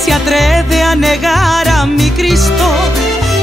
se atreve a negar a mi Cristo?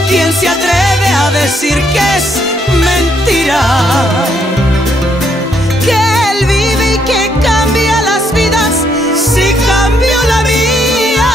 ¿Quién se atreve a decir que es mentira? Que Él vive y que cambia las vidas si cambio la mía.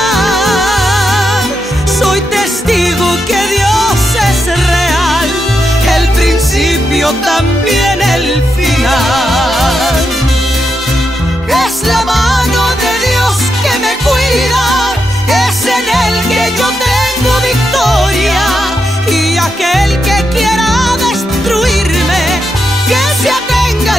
Soy testigo que Dios es real, el principio también el final.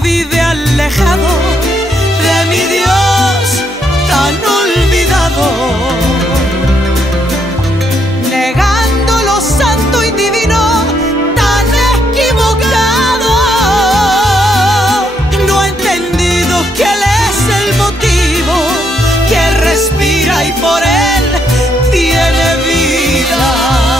Vive alejado de mi Dios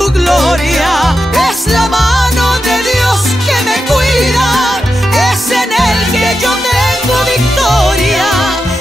su gloria. Es la mano de Dios que me cuida, es en Él que yo tengo victoria.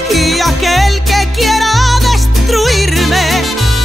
Y aquel que quiera destruirme,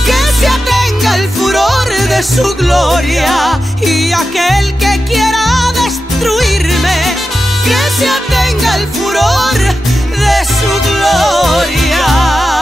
que se atenga el furor de su gloria. Y aquel que quiera destruirme, que se atenga el furor de su gloria.